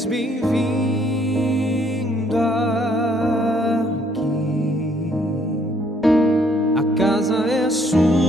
és bem-vindo aqui. A casa é sua,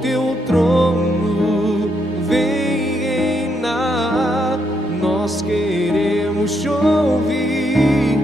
Teu trono, vem reinar. Nós queremos te ouvir.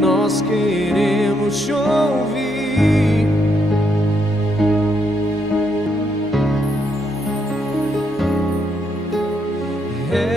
Nós queremos te ouvir.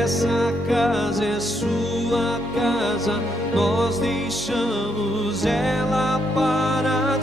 Essa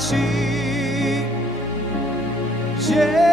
ti, Jesus.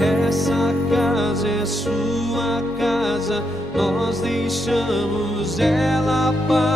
Essa casa é sua casa, nós deixamos ela para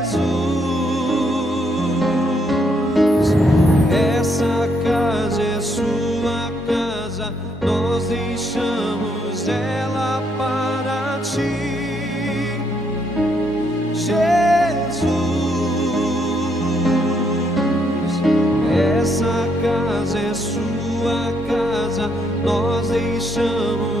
Essa casa é sua casa, nós deixamos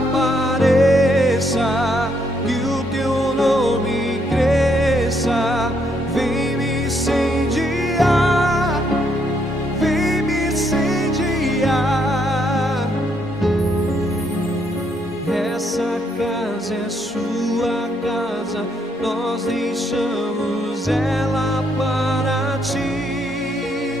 nós deixamos ela para ti,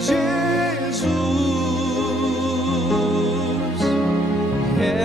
Jesus.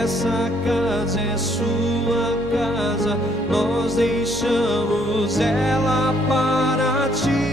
Essa casa é sua casa, nós deixamos ela para ti,